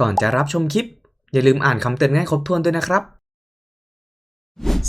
ก่อนจะรับชมคลิป อย่าลืมอ่านคำเตือนง่ายครบถ้วนด้วยนะครับ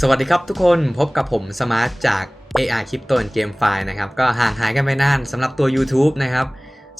สวัสดีครับทุกคนพบกับผมสมาร์ทจาก AR คลิปตัวเกมไฟล์นะครับ ก็ห่างหายกันไปนานสำหรับตัว YouTube นะครับ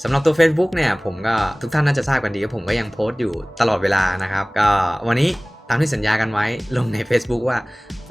สำหรับตัว Facebook เนี่ยผมก็ทุกท่านน่าจะทราบกันดีว่าผมก็ยังโพสต์อยู่ตลอดเวลานะครับ ก็วันนี้ ตามที่สัญญากันไว้ลงใน Facebook ว่า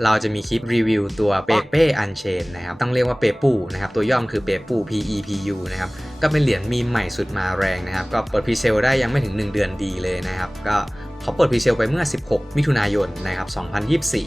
เราจะมีคลิปรีวิวตัว p e p e Unchain นะครับ ต้องเรียกว่า p e p u นะครับตัวย่อมคือ p e p u P E P U นะครับ ก็เป็นเหรียญมีมใหม่สุดมาแรงนะครับ ก็เปิดพรีเซลได้ยังไม่ถึง 1 เดือนดีเลยนะครับ ก็เขาเปิดพรีเซลไปเมื่อ 16 มิถุนายนนะครับ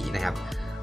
2024 นะครับ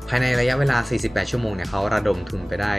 ภายในระยะเวลา 48 ชั่วโมง เนี่ยเขาระดมทุนไปได้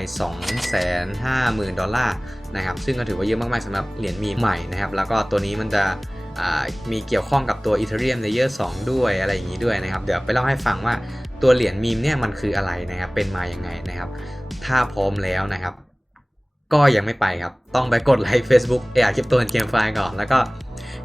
250,000 ดอลลาร์ นะครับ ซึ่งก็ถือว่าเยอะมาก ๆสำหรับเหรียญมีมใหม่นะครับ แล้วก็ตัวนี้มันจะอ่า มีเกี่ยวข้องกับตัว Ethereum Layer 2 ด้วยอะไรอย่างนี้ด้วยนะครับ เดี๋ยวไปเล่าให้ฟังว่าตัวเหรียญมีมเนี่ยมันคืออะไรนะครับ เป็นมาอย่างไงนะครับ ถ้าพร้อมแล้วนะครับ ก็ยังไม่ไปครับ ต้องไปกดไลค์ Facebook AR Crypto and Game File ก่อน แล้วก็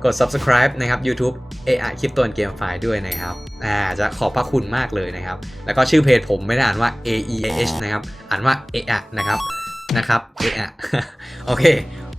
กด subscribe นะครับ YouTube AR Crypto and Game File ด้วยนะครับ อ่า จะขอบพระคุณมากเลยนะครับ แล้วก็ชื่อเพจผมไม่ได้อ่านว่า A E A H นะครับ อ่านว่า AR นะครับ นะครับ AR โอเค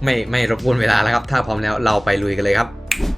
ไม่ไม่รบกวนเวลาแล้วครับ ถ้าพร้อมแล้วเราไปลุยกันเลยครับ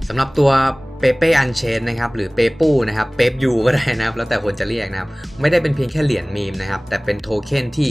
สำหรับตัวเปเป้อันเชนนะครับหรือเปปูนะครับเปปยูก็ได้นะครับ แล้วแต่คนจะเรียกนะครับ ไม่ได้เป็นเพียงแค่เหรียญมีมนะครับ แต่เป็นโทเค็นที่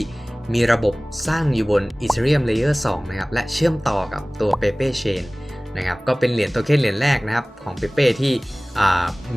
มีระบบสร้างอยู่บน Ethereum Layer 2 นะครับ และเชื่อมต่อกับตัว Pepe Chain นะครับก็เป็นเหรียญโทเค็นเหรียญแรกนะครับของ Pepe ที่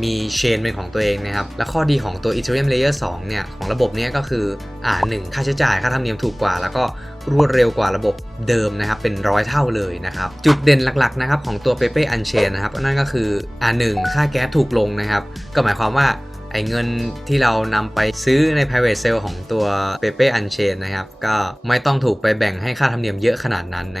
มีเชนเป็นของตัวเองนะครับและข้อดีของตัว Ethereum Layer 2เนี่ยของระบบนี้ก็คืออ่าหนึ่งค่าใช้จ่ายค่าธรรมเนียมถูกกว่า แล้วก็รวดเร็วกว่าระบบเดิมนะครับเป็นร้อยเท่าเลยนะครับจุดเด่นหลักๆนะครับของตัว Pepe Unchain นะครับนั่นก็คืออ่าหนึ่งค่าแก๊สถูกลงนะครับก็หมายความว่าไอ้เงินที่เรานำไปซื้อใน private sale ของตัว Pepe Unchain นะครับ ก็ไม่ต้องถูกไปแบ่งให้ค่าธรรมเนียมเยอะขนาดนั้นน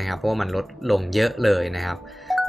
ะครับ เพราะว่ามันลดลงเยอะเลยนะครับ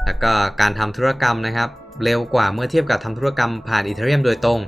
แล้วก็การทำธุรกรรมนะครับ เร็วกว่าเมื่อเทียบกับทำธุรกรรมผ่าน Ethereum โดยตรง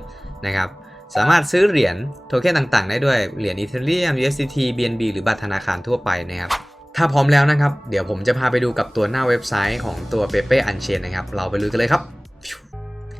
นะครับสามารถซื้อเหรียญโทเค็นต่างๆ ได้ด้วยเหรียญ Ethereum USDT BNB หรือบัตรธนาคารทั่วไปนะครับถ้าพร้อมแล้วนะครับ เดี๋ยวผมจะพาไปดูกับตัวหน้าเว็บไซต์ของตัว Pepe Unchain นะครับ เราไปลุยกันเลยครับ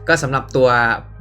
ก็สำหรับตัว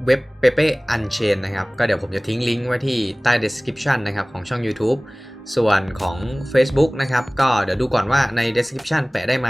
เว็บ Pepe Unchain นะครับ ก็เดี๋ยวผมจะทิ้งลิงก์ไว้ที่ใต้ description นะครับของช่อง YouTube ส่วนของ Facebook นะครับ ก็เดี๋ยวดูก่อนว่าใน description แปะได้ไหม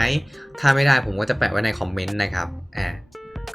ถ้าไม่ได้ผมก็จะแปะไว้ในคอมเมนต์นะครับอ่า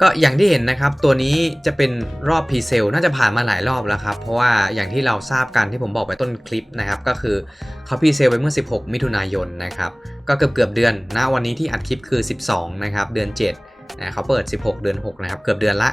ก็อย่างที่เห็นนะครับ ตัวนี้จะเป็นรอบพรีเซลน่าจะผ่านมาหลายรอบแล้วครับ เพราะว่าอย่างที่เราทราบกันที่ผมบอกไปต้นคลิปนะครับ ก็คือเขาพรีเซลไปเมื่อ 16 มิถุนายนนะครับ ก็เกือบเกือบเดือนนะวันนี้ที่อัดคลิปคือ 12 นะครับ เดือน 7 นะเขาเปิด 16 เดือน 6 นะครับ เกือบเดือนละ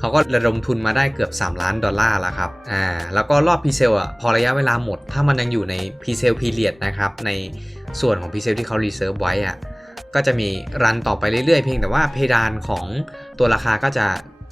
เขาก็ระดมทุนมาได้เกือบ 3 ล้านดอลลาร์แล้วครับ อ่า แล้วก็รอบพรีเซลอะ พอระยะเวลาหมด ถ้ามันยังอยู่ในพรีเซลพีเรียดนะครับ ในส่วนของพรีเซลที่เขารีเซิร์ฟไว้อะ ก็จะมีรันต่อไปเรื่อยๆ เพียงแต่ว่าเพดานของตัวราคาก็จะ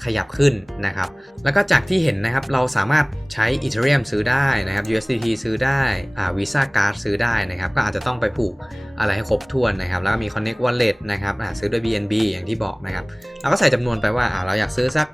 ขยับขึ้นนะครับ แล้วก็จากที่เห็นนะครับเราสามารถใช้ Ethereum ซื้อได้นะครับ USDT ซื้อได้อ่า Visa Card ซื้อได้นะครับ ก็อาจจะต้องไปผูกอะไรให้ครบถ้วนนะครับ แล้วก็มี Connect Wallet นะครับอ่าซื้อด้วย BNB อย่างที่บอกนะครับเราก็ใส่จำนวนไปว่าอ่าเราอยากซื้อสัก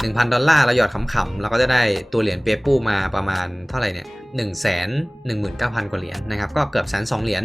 1,000 ดอลลาร์เราหยอดขำๆเราก็จะได้ตัวเหรียญเปปูมาประมาณเท่าไหร่เนี่ย1 1 9 0 0 0 กว่าเหรียญนะครับ ก็เกือบแสนสองเหรียญ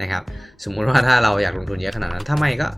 นะครับ สมมุติว่าถ้าเราอยากลงทุนเยอะขนาดนั้น ถ้าไม่ก็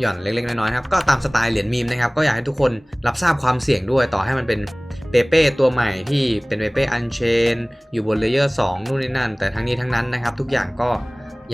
หย่อนเล็กๆน้อยๆครับก็ตามสไตล์เหรียญมีมนะครับก็อยากให้ทุกคนรับทราบความเสี่ยงด้วยต่อให้มันเป็นเปเป้ตัวใหม่ที่เป็นเปเป้อันเชนอยู่บนเลเยอร์2นู่นนี่นั่น แต่ทั้งนี้ทั้งนั้นนะครับ ทุกอย่างก็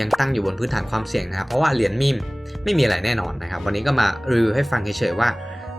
ยังตั้งอยู่บนพื้นฐานความเสี่ยงนะครับ เพราะว่าเหรียญมีมไม่มีอะไรแน่นอนนะครับ วันนี้ก็มารีวิวให้ฟังเฉยๆว่า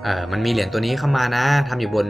เออมันมีเหรียญตัวนี้เข้ามานะทำอยู่บน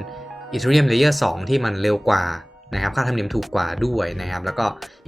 Ethereum Layer 2ที่มันเร็วกว่า นะครับค่าธรรมเนียมถูกกว่าด้วยนะครับ แล้วก็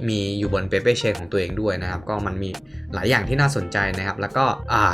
มีอยู่บน Pepe Chain ของตัวเองด้วยนะครับ ก็มันมีหลายอย่างที่น่าสนใจนะครับ แล้วก็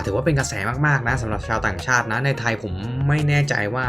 ถือว่าเป็นกระแสมากๆนะสำหรับชาวต่างชาตินะในไทยผมไม่แน่ใจว่า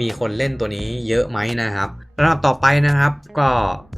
มีคนเล่นตัวนี้เยอะไหมนะครับระดับต่อไปนะครับ ก็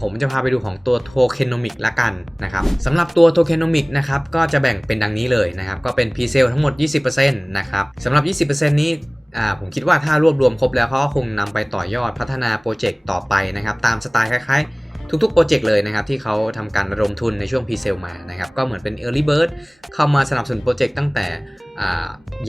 ผมจะพาไปดูของตัว Tokenomic ละกันนะครับสำหรับตัว Tokenomic นะครับก็จะแบ่งเป็นดังนี้เลยนะครับ ก็เป็น Pre Sale ทั้งหมด 20%นะครับสำหรับ 20%นี้ อ่าผมคิดว่าถ้ารวบรวมครบแล้วเขาก็คงนำไปต่อยอดพัฒนาโปรเจกต์ต่อไปนะครับ ตามสไตล์คล้ายๆ ทุกๆโปรเจกต์เลยนะครับ ที่เขาทำการระดมทุนในช่วงพีเซลมานะครับ ก็เหมือนเป็น Early Bird เข้ามาสนับสนุนโปรเจกต์ตั้งแต่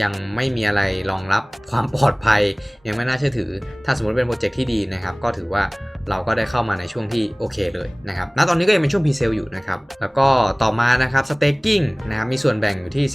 ยังไม่มีอะไรรองรับความปลอดภัย ยังไม่น่าเชื่อถือ ถ้าสมมติเป็นโปรเจกต์ที่ดีนะครับ ก็ถือว่าเราก็ได้เข้ามาในช่วงที่โอเคเลยนะครับ ณ ตอนนี้ก็ยังเป็นช่วงพรีเซลอยู่นะครับ แล้วก็ต่อมานะครับสเต็กกิ้งนะครับ มีส่วนแบ่งอยู่ที่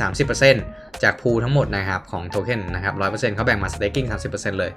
30%จากพูทั้งหมดนะครับของโทเค็นนะครับ 100%เขาแบ่งมาสเต็กกิ้ง30%เลย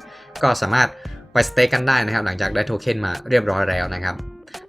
ก็สามารถไปสเต็กกันได้นะครับ หลังจากได้โทเค็นมาเรียบร้อยแล้วนะครับ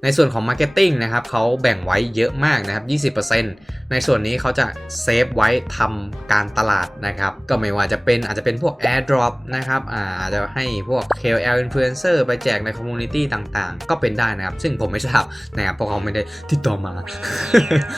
ในส่วนของ Marketing นะครับเขาแบ่งไว้เยอะมากนะครับ 20%ในส่วนนี้เขาจะเซฟไว้ทำการตลาดนะครับก็ไม่ว่าจะเป็นอาจจะเป็นพวก AirDrop นะครับอาจจะให้พวก KOL Influencer ไปแจกใน Community ต่างๆ ก็เป็นได้นะครับ ซึ่งผมไม่ทราบนะครับเพราะเขาไม่ได้ติดต่อมา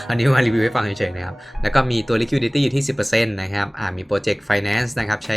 อันนี้มารีวิวให้ฟังเฉยๆนะครับ แล้วก็มีตัว liquidity อยู่ที่ 10%นะครับมี project finance นะครับใช้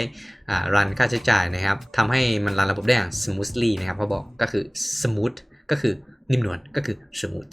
อ่า run ค่าใช้จ่ายนะครับทำให้มันรันระบบได้อย่าง smoothly นะครับเขาบอกก็คือ smooth ก็คือ นิ่มนวลก็คือ smooth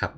ครับ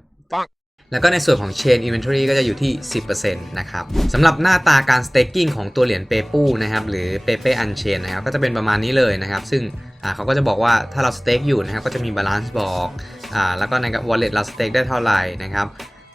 แล้วก็ในส่วนของ Chain Inventory ก็จะอยู่ที่ 10%นะครับสำหรับหน้าตาการ staking ของตัวเหรียญเปปูนะครับหรือ Pepe Unchain นะครับก็จะเป็นประมาณนี้เลยนะครับ ซึ่งอ่าเขาก็จะบอกว่าถ้าเรา stake อยู่นะครับก็จะมี balance บอกอ่าแล้วก็ใน wallet เรา stake ได้เท่าไหร่นะครับ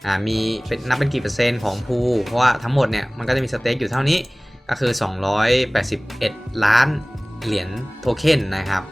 อ่ามีเป็นนับเป็นกี่เปอร์เซ็นต์ของพูเพราะว่าทั้งหมดเนี่ยมันก็จะมี stake อยู่เท่านี้ก็คือ 281 ล้านเหรียญโทเค็นนะครับ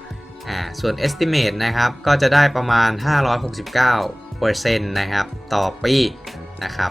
อ่าส่วน estimate นะครับก็จะได้ประมาณ 569เปอร์เซ็นต์นะครับต่อปีนะครับ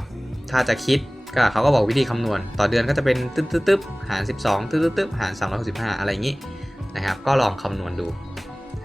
ถ้าจะคิดก็เขาก็บอกวิธีคำนวณ ต่อเดือนก็จะเป็นตึ๊บตึ๊บตึ๊บหาร 12ตึ๊บตึ๊บตึ๊บหาร 365 อะไรอย่างนี้นะครับก็ลองคำนวณดู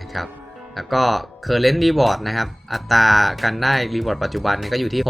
นะครับแล้วก็ current reward นะครับอัตราการได้ reward ปัจจุบันเนี่ยก็อยู่ที่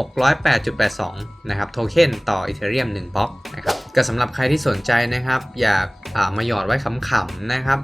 608.82 นะครับโทเค็นต่อ Ethereum 1บล็อกนะครับก็สำหรับใครที่สนใจนะครับ อยากามาหยอดไว้ขำๆนะครับ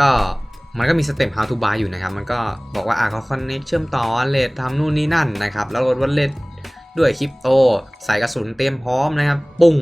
ก็ มันก็มีสเต็ป how to buy อยู่นะครับ มันก็บอกว่าอะเขา connect เชื่อมต่อ wallet ทำนู่นนี่นั่นนะครับ แล้วลด wallet ด้วยคริปโต ใส่กระสุนเตรียมพร้อมนะครับ ปุ้ง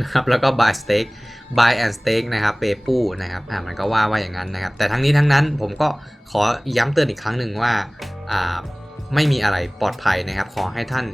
นะครับ แล้วก็ buy stake buy and stake นะครับ เปปู้นะครับ อ่ามันก็ว่าว่าอย่างนั้นนะครับ แต่ทั้งนี้ทั้งนั้นผมก็ขอย้ำเตือนอีกครั้งหนึ่งว่า อ่า ไม่มีอะไรปลอดภัยนะครับ ขอให้ท่าน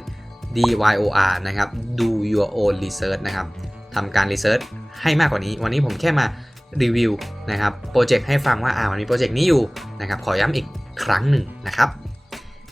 DYOR นะครับ do your own research นะครับทำการ research ให้มากกว่านี้ วันนี้ผมแค่มา รีวิวนะครับโปรเจกต์ให้ฟังว่าอ่ามันมีโปรเจกต์นี้อยู่นะครับขอย้ำอีกครั้งหนึ่งนะครับ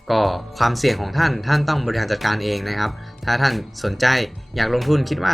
ก็ความเสี่ยงของท่านท่านต้องบริหารจัดการเองนะครับ ถ้าท่านสนใจอยากลงทุนคิดว่า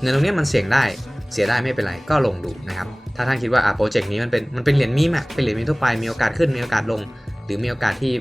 เงินตรงนี้มันเสี่ยงได้เสียได้ไม่เป็นไรก็ลงดูนะครับ ถ้าท่านคิดว่าอ่าโปรเจกต์นี้มันเป็นมันเป็นเหรียญมีมอะเป็นเหรียญมีมทั่วไปมีโอกาสขึ้นมีโอกาสลง หรือมีโอกาสที่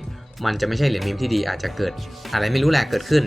มันจะไม่ใช่เหรียญมีมที่ดีอาจจะเกิด อะไรไม่รู้แหละเกิดขึ้น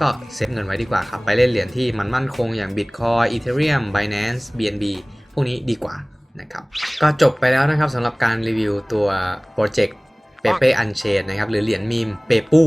ก็เซฟเงินไว้ดีกว่าครับ ไปเล่นเหรียญที่มันมั่นคงอย่าง Bitcoin Ethereum Binance BNB พวกนี้ดีกว่านะครับ ก็จบไปแล้วนะครับสำหรับการรีวิวตัวโปรเจกต์ Pepe Unchained นะครับหรือเหรียญมีมเปปู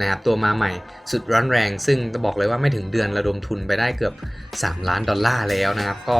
นะครับตัวมาใหม่สุดร้อนแรง ซึ่งจะบอกเลยว่าไม่ถึงเดือนระดมทุนไปได้เกือบ 3 ล้านดอลลาร์แล้วนะครับ ก็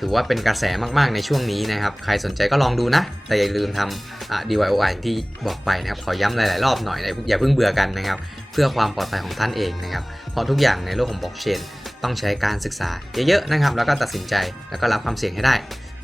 ถือว่าเป็นกระแสมากๆในช่วงนี้นะครับ ใครสนใจก็ลองดูนะ แต่อย่าลืมทำอะ DYOI อย่ที่บอกไปนะครับ ขอย้ำหลาย ๆ รอบหน่อยนะอย่าเพิ่งเบื่อกันนะครับ เพื่อความปลอดภัยของท่านเองนะครับ เพราะทุกอย่างในโลกของบล็อกเชน ต้องใช้การศึกษาเยอะๆนะครับ แล้วก็ตัดสินใจแล้วก็รับความเสี่ยงให้ได้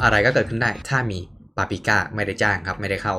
อะไรก็เกิดขึ้นได้ ถ้ามีปาปิก้าไม่ได้จ้างครับไม่ได้เข้า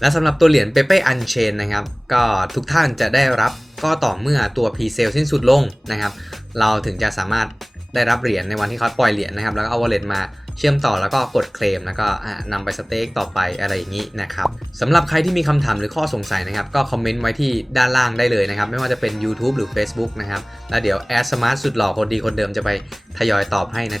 และสำหรับตัวเหรียญเปเป้อันเชนนะครับ ก็ทุกท่านจะได้รับก็ต่อเมื่อตัว p ีเซลสิ้นสุดลงนะครับ เราถึงจะสามารถได้รับเหรียญในวันที่เขาปล่อยเหรียญนะครับ แล้วก็เอาวอลเล็ตมา เชื่อมต่อแล้วก็กดเคลมแล้วก็นำไปสเต็กต่อไปอะไรอย่างนี้นะครับสำหรับใครที่มีคำถามหรือข้อสงสัยนะครับก็คอมเมนต์ไว้ที่ด้านล่างได้เลยนะครับไม่ว่าจะเป็น YouTube หรือ Facebook นะครับแล้วเดี๋ยวแอดสมาร์ทสุดหล่อคนดีคนเดิมจะไปทยอยตอบให้นะ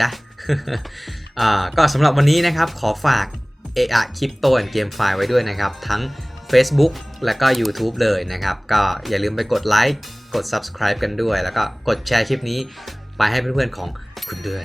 จ๊ะก็สำหรับวันนี้นะครับขอฝากเออะคริปโตแอนเกมไฟล์ไว้ด้วยนะครับ ทั้ง Facebook และก็ YouTube เลยนะครับ ก็อย่าลืมไปกดไลค์กด Subscribe กันด้วย แล้วก็กดแชร์คลิปนี้ไปให้เพื่อนๆของคุณด้วย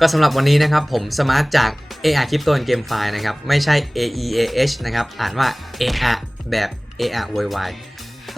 ก็สำหรับวันนี้นะครับผมสมาร์ทจาก AR Crypto and GameFi นะครับ ไม่ใช่ AEAH นะครับ อ่านว่า AR แบบ AR YY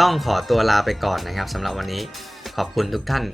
ต้องขอตัวลาไปก่อนนะครับสำหรับวันนี้ขอบคุณทุกท่าน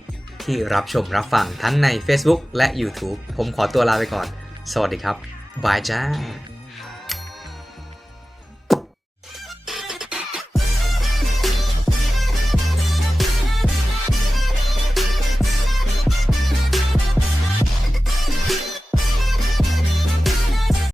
ที่รับชมรับฟังทั้งใน Facebook และ YouTube ผมขอตัวลาไปก่อน สวัสดีครับบายจ้า